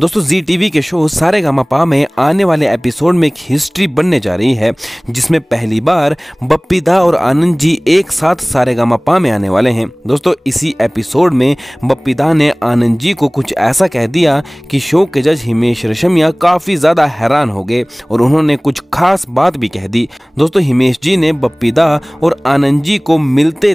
दोस्तों जी टीवी के शो सारे गामा में आने वाले एपिसोड में एक हिस्ट्री बनने जा रही है, जिसमें पहली बार बप्पीदा और आनंद जी एक साथ सारे गामा में आने वाले हैं। दोस्तों, इसी एपिसोड में बप्पीदा ने आनंद जी को कुछ ऐसा कह दिया कि शो के जज हिमेश रेशमिया काफ़ी ज़्यादा हैरान हो गए और उन्होंने कुछ खास बात भी कह दी। दोस्तों, हिमेश जी ने बप्पीदा और आनंद जी को मिलते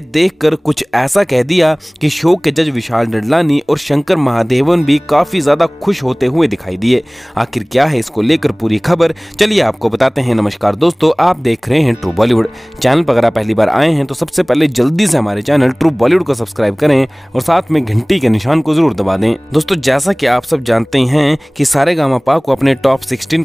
देख कर कुछ ऐसा कह दिया कि शो के जज विशाल डडलानी और शंकर महादेवन भी काफ़ी ज़्यादा खुश हो होते हुए दिखाई दिए। आखिर क्या है इसको लेकर पूरी खबर? चलिए आपको बताते हैं। नमस्कार दोस्तों, आप देख रहे हैं ट्रू बॉलीवुड चैनल पर अगर आप पहली बार आए हैं तो सबसे पहले जल्दी से हमारे चैनल ट्रू बॉलीवुड को सब्सक्राइब करें और साथ में घंटी के निशान को ज़रूर दबा दें। दोस्तों, जैसा कि आप सब जानते हैं कि सारे गामा को अपने टॉप सिक्सटीन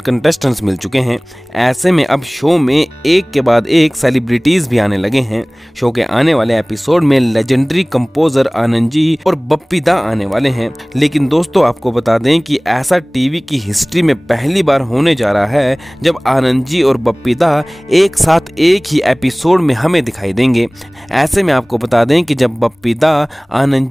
कंटेस्टेंट्स मिल चुके हैं। ऐसे में अब शो में एक के बाद एक सेलिब्रिटीज भी आने लगे हैं। शो के आने वाले एपिसोड में लेजेंडरी कंपोजर आनंद जी और बप्पी दा आने वाले हैं। लेकिन दोस्तों, आपको बता दें कि ऐसा टीवी की हिस्ट्री में पहली बार होने जा रहा है जब आनंद जी और बप्पीदा एक साथ एक ही एपिसोड में हमें दिखाई देंगे। ऐसे में आपको बता दें कि जब बप्पीदा आनंद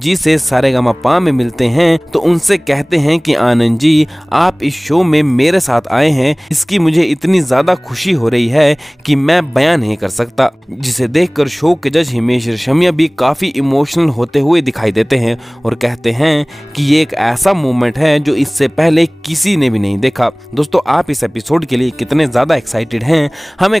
जी से सारे पा में मिलते हैं तो उनसे कहते हैं कि आनंद जी आप इस शो में मेरे साथ आए हैं। इसकी मुझे इतनी ज़्यादा खुशी हो रही है कि मैं बयान नहीं कर सकता, जिसे देखकर शो के जज हिमेश रेशमिया भी काफ़ी इमोशनल होते हुए दिखाई देते हैं और कहते हैं कि ये एक ऐसा मोमेंट है जो इस इससे पहले किसी ने भी नहीं देखा। दोस्तों, आप इस एपिसोड के लिए कितने ज़्यादा एक्साइटेड हैं, हमें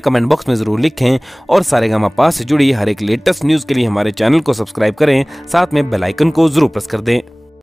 कमेंट बॉक्स में ज़रूर लिखें और सारे गामा पास से जुड़ी हर एक लेटेस्ट न्यूज़ के लिए हमारे चैनल को सब्सक्राइब करें, साथ में बेलाइकन को ज़रूर प्रेस कर दें।